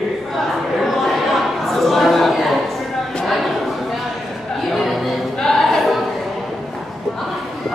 I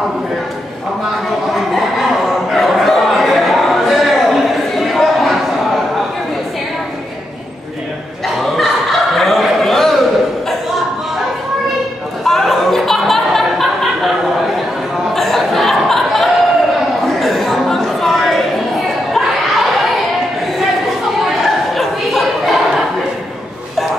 don't care. I'm not going, I mean,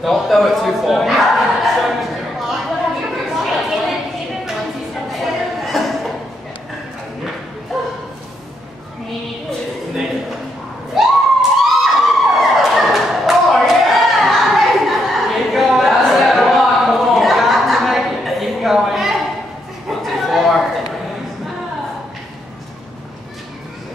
Don't throw it too far. Keep going. That's that block. Come on. Got to make it. Keep going. Not too far.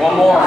One more.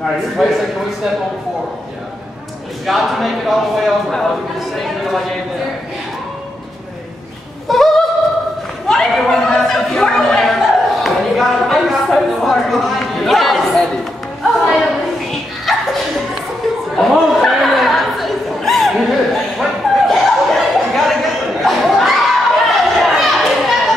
Wait a second, can we step on forward? Yeah. You've got to make it all the way over. I'll give you the same deal I gave them. Everyone has to be on there. And you gotta pick up the one behind you. Yes.